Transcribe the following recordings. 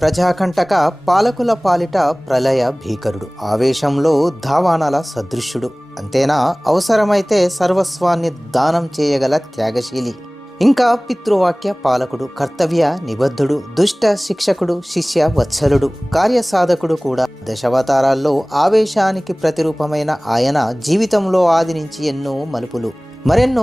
ప్రజాకంటక పాలకుల పాలిట ప్రళయ భీకరుడు. ఆవేశంలో ధావానాల సదృశ్యుడు. అంతేనా? అవసరమైతే సర్వస్వాన్ని దానం చేయగల త్యాగశీలి. ఇంకా పితృవాక్య పాలకుడు కర్తవ్య నిబద్ధుడు దుష్ట శిక్షకుడు శిష్య వత్సలుడు కార్యసాధకుడు కూడా దశావతారాల్లో ఆవేశానికి ప్రతిరూపమైన ఆయన జీవితంలో ఆది నుంచి ఎన్నో మలుపులు మరెన్నో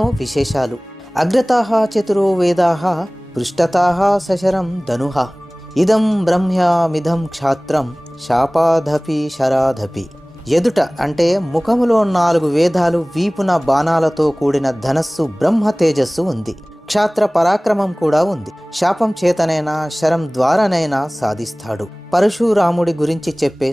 విశేషాలు. అగ్రతాహ చతురో వేదాహ పృష్టతాహ సశరం ధనుహ ఇదం బ్రహ్మ్యామిదం క్షాత్రం శాపాధపి శరాధపి. ఎదుట అంటే ముఖములో నాలుగు వేదాలు వీపున బాణాలతో కూడిన ధనస్సు బ్రహ్మ తేజస్సు ఉంది. క్షాత్ర పరాక్రమం కూడా ఉంది. శాపం చేతనైనా శరం ద్వారానైనా సాధిస్తాడు. పరశురాముడి గురించి చెప్పే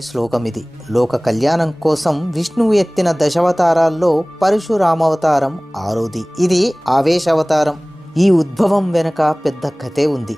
శ్లోకం ఇది. లోక కళ్యాణం కోసం విష్ణువు ఎత్తిన దశావతారాల్లో పరశురామవతారం ఆరోది. ఇది ఆవేశావతారం. ఈ ఉద్భవం వెనుక పెద్ద కథే ఉంది.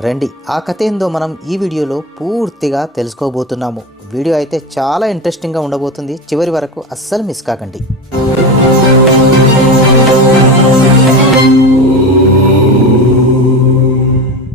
రండి ఆ కథ ఏందో మనం ఈ వీడియోలో పూర్తిగా తెలుసుకోబోతున్నాము. వీడియో అయితే చాలా ఇంట్రెస్టింగ్గా ఉండబోతుంది. చివరి వరకు అస్సలు మిస్ కాకండి.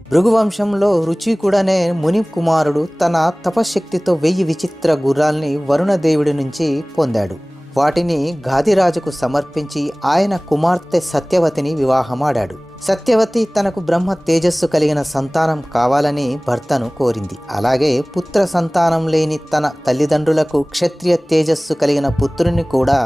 భృగువంశంలో రుచికుడనే ముని కుమారుడు తన తపశక్తితో వెయ్యి విచిత్ర గుర్రాల్ని వరుణదేవుడి నుంచి పొందాడు. వాటిని గాదిరాజుకు సమర్పించి ఆయన కుమార్తె సత్యవతిని వివాహమాడాడు. సత్యవతి తనకు బ్రహ్మ తేజస్సు కలిగిన సంతానం కావాలని భర్తను కోరింది. అలాగే పుత్ర సంతానం లేని తన తల్లిదండ్రులకు క్షత్రియ తేజస్సు కలిగిన పుత్రుని కూడా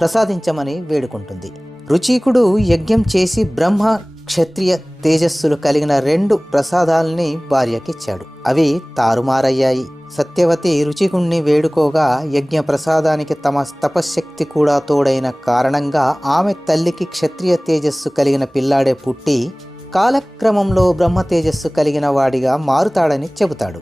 ప్రసాదించమని వేడుకుంటుంది. రుచీకుడు యజ్ఞం చేసి బ్రహ్మ క్షత్రియ తేజస్సులు కలిగిన రెండు ప్రసాదాల్ని భార్యకిచ్చాడు. అవి తారుమారయ్యాయి. సత్యవతి రుచికుణ్ణి వేడుకోగా యజ్ఞ ప్రసాదానికి తమ తపశ్శక్తి కూడా తోడైన కారణంగా ఆమె తల్లికి క్షత్రియ తేజస్సు కలిగిన పిల్లాడే పుట్టి కాలక్రమంలో బ్రహ్మ తేజస్సు కలిగిన వాడిగా మారుతాడని చెబుతాడు.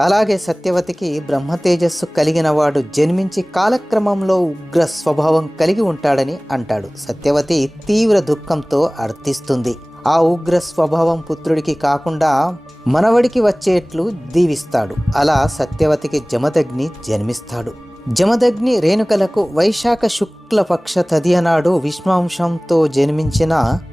అలాగే సత్యవతికి బ్రహ్మ తేజస్సు కలిగిన వాడు జన్మించి కాలక్రమంలో ఉగ్ర స్వభావం కలిగి ఉంటాడని అంటాడు. సత్యవతి తీవ్ర దుఃఖంతో అర్థిస్తుంది. ఆ ఉగ్ర స్వభావం పుత్రుడికి కాకుండా మనవడికి వచ్చేట్లు దీవిస్తాడు. అలా సత్యవతికి జమదగ్ని జన్మిస్తాడు. జమదగ్ని రేణుకలకు వైశాఖ శుక్లపక్ష తదియనాడు విశ్వాంశంతో జన్మించిన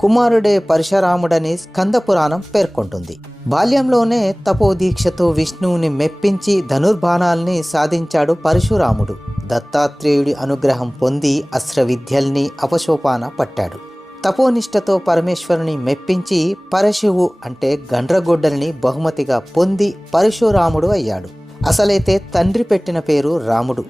కుమారుడే పరశురాముడని స్కందపురాణం పేర్కొంటుంది. బాల్యంలోనే తపోదీక్షతో విష్ణువుని మెప్పించి ధనుర్బాణాల్ని సాధించాడు పరశురాముడు. దత్తాత్రేయుడి అనుగ్రహం పొంది అస్త్ర విద్యల్ని అపశోపాన పట్టాడు. తపోనిష్టతో పరమేశ్వరుని మెప్పించి పరశువు అంటే గండ్రగొడ్డల్ని బహుమతిగా పొంది పరశురాముడు అయ్యాడు. అసలైతే తండ్రి పెట్టిన పేరు రాముడు.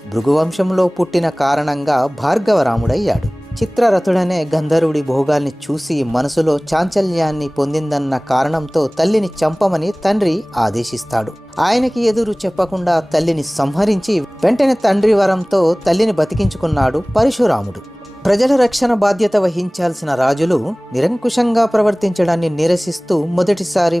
భృగువంశంలో పుట్టిన కారణంగా భార్గవరాముడయ్యాడు. చిత్రరథుడనే గంధర్వుడి భోగాల్ని చూసి మనసులో చాంచల్యాన్ని పొందిందన్న కారణంతో తల్లిని చంపమని తండ్రి ఆదేశిస్తాడు. ఆయనకి ఎదురు చెప్పకుండా తల్లిని సంహరించి వెంటనే తండ్రి వరంతో తల్లిని బతికించుకున్నాడు పరశురాముడు. ప్రజల రక్షణ బాధ్యత వహించాల్సిన రాజులు నిరంకుశంగా ప్రవర్తించడాన్ని నిరసిస్తూ మొదటిసారి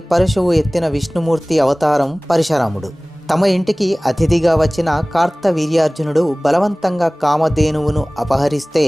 పరశువు ఎత్తిన విష్ణుమూర్తి అవతారం పరశురాముడు. తమ ఇంటికి అతిథిగా వచ్చిన కార్తవీర్యార్జునుడు బలవంతంగా కామధేనువును అపహరిస్తే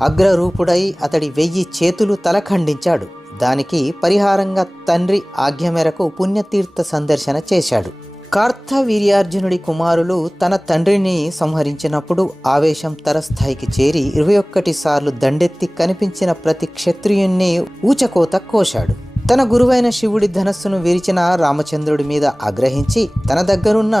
అగ్రరూపుడై అతడి వెయ్యి చేతులు తలఖండించాడు దానికి పరిహారంగా తండ్రి ఆజ్ఞ మేరకు పుణ్యతీర్థ సందర్శన చేశాడు. కార్తవీర్యార్జునుడి కుమారులు తన తండ్రిని సంహరించినప్పుడు ఆవేశం తరస్థాయికి చేరి ఇరవై ఒక్కటి సార్లు దండెత్తి కనిపించిన ప్రతి క్షత్రియుణ్ణి ఊచకోత కోశాడు. తన గురువైన శివుడి ధనస్సును విరిచిన రామచంద్రుడి మీద ఆగ్రహించి తన దగ్గరున్న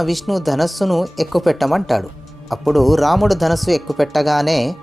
విష్ణు ధనస్సును ఎక్కుపెట్టమంటాడు. అప్పుడు రాముడు ధనస్సు ఎక్కుపెట్టగానే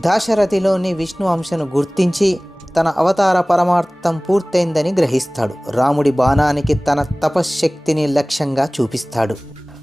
దాశరథిలోని విష్ణు అంశను గుర్తించి తన అవతార పరమార్థం పూర్తయిందని గ్రహిస్తాడు. రాముడి బాణానికి తన తపశ్శక్తిని లక్ష్యంగా చూపిస్తాడు.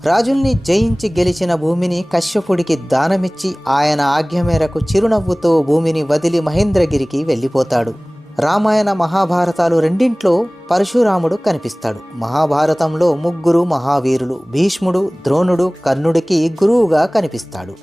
రాజుల్ని జయించి గెలిచిన భూమిని కశ్యపుడికి దానమిచ్చి ఆయన ఆజ్ఞ మేరకు చిరునవ్వుతో భూమిని వదిలి మహేంద్రగిరికి వెళ్ళిపోతాడు. రామాయణ మహాభారతాలు రెండింట్లో పరశురాముడు కనిపిస్తాడు. మహాభారతంలో ముగ్గురు మహావీరులు భీష్ముడు ద్రోణుడు కర్ణుడికి గురువుగా కనిపిస్తాడు.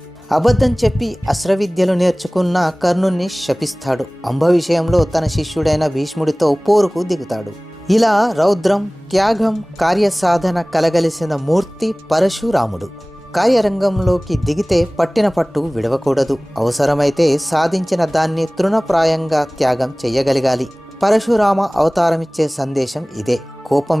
అబద్ధం చెప్పి అస్త్రవిద్యలు నేర్చుకున్న కర్ణుణ్ణి శపిస్తాడు. అంబ విషయంలో తన శిష్యుడైన భీష్ముడితో పోరుకు దిగుతాడు. ఇలా రౌద్రం త్యాగం కార్యసాధన కలగలిసిన మూర్తి పరశురాముడు. కార్యరంగంలోకి దిగితే పట్టిన పట్టు విడవకూడదు. అవసరమైతే సాధించిన దాన్ని తృణప్రాయంగా త్యాగం చెయ్యగలగాలి. పరశురామ అవతారమిచ్చే సందేశం ఇదే. కోపం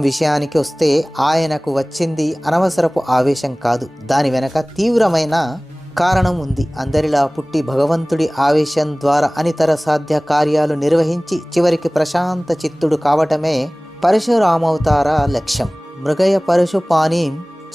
విషయానికి వస్తే ఆయనకు వచ్చింది అనవసరపు ఆవేశం కాదు. దాని వెనక తీవ్రమైన కారణం ఉంది. అందరిలా పుట్టి భగవంతుడి ఆవేశం ద్వారా అనితర సాధ్య కార్యాలు నిర్వహించి చివరికి ప్రశాంత చిత్తుడు కావటమే పరశురామవతార లక్ష్యం. మృగయ పరశు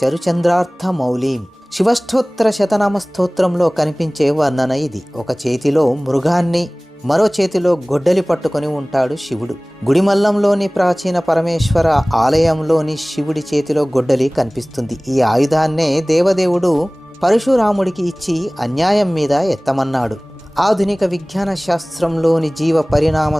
చరుచంద్రార్థ మౌలీం. శివష్ఠోత్తర శతనామ స్తోత్రంలో కనిపించే వర్ణన ఇది. ఒక చేతిలో మృగాన్ని మరో చేతిలో గొడ్డలి పట్టుకొని ఉంటాడు శివుడు. గుడిమల్లంలోని ప్రాచీన పరమేశ్వర ఆలయంలోని శివుడి చేతిలో గొడ్డలి కనిపిస్తుంది. ఈ ఆయుధాన్నే దేవదేవుడు పరశురాముడికి ఇచ్చి అన్యాయం మీద ఎత్తమన్నాడు. ఆధునిక విజ్ఞాన శాస్త్రంలోని జీవ పరిణామ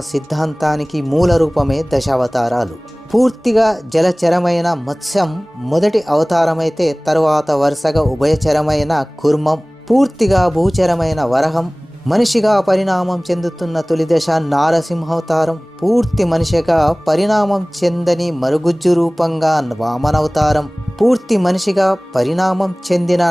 సిద్ధాంతానికి మూల రూపమే దశావతారాలు. పూర్తిగా జలచరమైన మత్స్యం మొదటి అవతారమైతే తరువాత వరుసగా ఉభయచరమైన కుర్మం పూర్తిగా భూచరమైన వరహం మనిషిగా పరిణామం చెందుతున్న తొలి దశ నారసింహావతారం పూర్తి మనిషిగా పరిణామం చెందని మరుగుజ్జు రూపంగా వామనవతారం. పూర్తి మనిషిగా పరిణామం చెందిన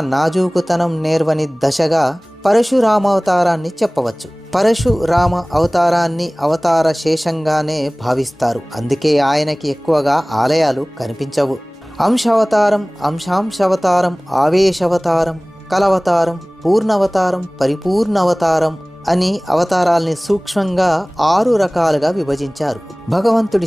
నాజూకుతనం నేర్వని దశగా పరశురామావతారాన్ని చెప్పవచ్చు. పరశురామ అవతారాన్ని అవతార శేషంగానే భావిస్తారు. అందుకే ఆయనకి ఎక్కువగా ఆలయాలు కనిపించవు. అంశావతారం అంశాంశావతారం ఆవేశవతారం కలవతారం పూర్ణవతారం పరిపూర్ణవతారం అని అవతారాల్ని సూక్ష్మంగా ఆరు రకాలుగా విభజించారు. భగవంతుడి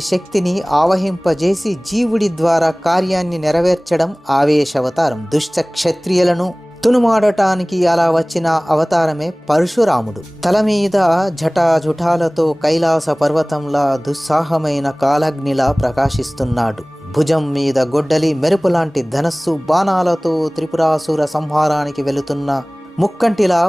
శక్తిని ఆవహింపజేసి జీవుడి ద్వారా కార్యాన్ని నెరవేర్చడం ఆవేశవతారం. దుష్ట క్షత్రియులను తునుమాడటానికి అలా వచ్చిన అవతారమే పరశురాముడు. తల మీద జటాజుటాలతో కైలాస పర్వతంలా దుస్సాహమైన కాలగ్నిలా ప్రకాశిస్తున్నాడు. భుజం మీద గొడ్డలి మెరుపు లాంటి ధనస్సు బాణాలతో త్రిపురాసుర సంహారానికి వెళుతున్న ముక్కంటిలా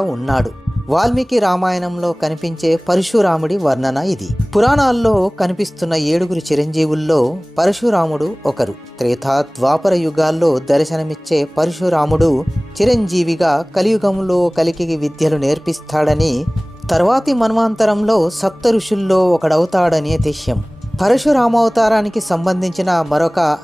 ఉన్నాడు. వాల్మీకి రామాయణంలో కనిపించే పరశురాముడి వర్ణన ఇది. పురాణాల్లో కనిపిస్తున్న ఏడుగురు చిరంజీవుల్లో పరశురాముడు ఒకరు. త్రేతా ద్వాపర యుగాల్లో దర్శనమిచ్చే పరశురాముడు చిరంజీవిగా కలియుగంలో కలికి విద్యలు నేర్పిస్తాడని తర్వాతి మన్వాంతరంలో సప్త ఋషుల్లో ఒకడవుతాడని ఐతిహ్యం పరశురామావతారానికి సంబంధించిన మరొక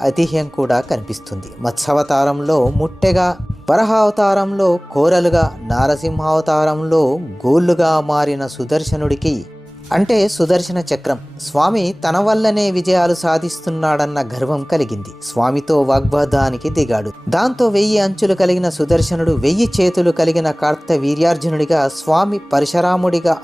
అతిహ్యం కూడా కనిపిస్తుంది. మత్స్యావతారంలో ముట్టెగా వరహావతారంలో కోరలుగా నారసింహావతారంలో గోళ్ళుగా మారిన సుదర్శనుడికి అంటే సుదర్శన చక్రం స్వామి తన వల్లనే విజయాలు సాధిస్తున్నాడన్న గర్వం కలిగింది. స్వామితో వాగ్వాదానికి దిగాడు. దాంతో వెయ్యి అంచులు కలిగిన సుదర్శనుడు వెయ్యి చేతులు కలిగిన కర్త వీర్యార్జునుడిగా స్వామి పరశురాముడిగా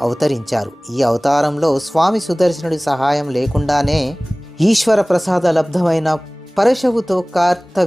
అవతరించారు. ఈ అవతారంలో స్వామి సుదర్శనుడి సహాయం లేకుండానే ఈశ్వర ప్రసాద లబ్ధమైన పరశవుతో కార్త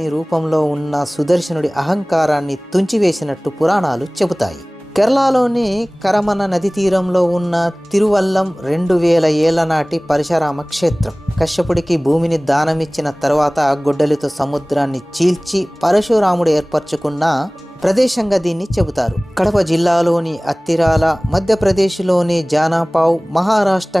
రూపంలో ఉన్న సుదర్శనుడి అహంకారాన్ని తుంచివేసినట్టు పురాణాలు చెబుతాయి. కేరళలోని కరమన నది తీరంలో ఉన్న తిరువల్లం రెండు వేల ఏళ్ళ నాటి పరశురామ క్షేత్రం. కశ్యపుడికి భూమిని దానమిచ్చిన తర్వాత గొడ్డలితో సముద్రాన్ని చీల్చి పరశురాముడు ఏర్పరచుకున్న ప్రదేశంగా దీన్ని చెబుతారు. కడప జిల్లాలోని అత్తిరాల మధ్యప్రదేశ్లోని జానాపావ్ మహారాష్ట్ర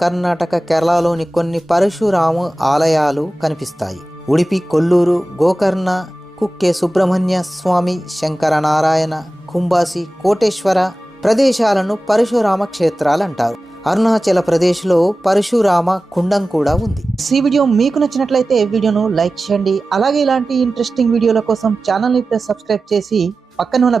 కర్ణాటక కేరళలోని కొన్ని పరశురాము ఆలయాలు కనిపిస్తాయి. ఉడిపి కొల్లూరు గోకర్ణ కుక్కే సుబ్రహ్మణ్య స్వామి శంకరనారాయణ కుంబాసి కోటేశ్వర ప్రదేశాలను పరశురామ క్షేత్రాలు అంటారు అరుణాచల ప్రదేశ్లో పరశురామ కుండం కూడా ఉంది. ఈ వీడియో మీకు నచ్చినట్లయితే వీడియోను లైక్ చేయండి. అలాగే ఇలాంటి ఇంట్రెస్టింగ్ వీడియోల కోసం ఛానల్ని సబ్స్క్రైబ్ చేసి పక్కన ఉన్న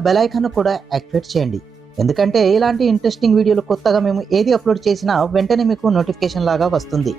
బెల్ ఐకాన్ కూడా యాక్టివేట్ చేయండి. ఎందుకంటే ఇలాంటి ఇంట్రెస్టింగ్ వీడియోలు కొత్తగా మేము ఏది అప్లోడ్ చేసినా వెంటనే మీకు నోటిఫికేషన్ లాగా వస్తుంది.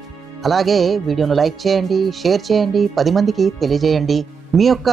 అలాగే వీడియోను లైక్ చేయండి షేర్ చేయండి పది మందికి తెలియజేయండి. మీ యొక్క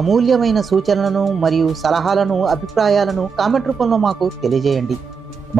అమూల్యమైన సూచనలను మరియు సలహాలను అభిప్రాయాలను కామెంట్ రూపంలో మాకు తెలియజేయండి.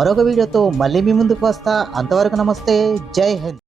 మరొక వీడియోతో మళ్ళీ మీ ముందుకు వస్తా. అంతవరకు నమస్తే. జై హింద్.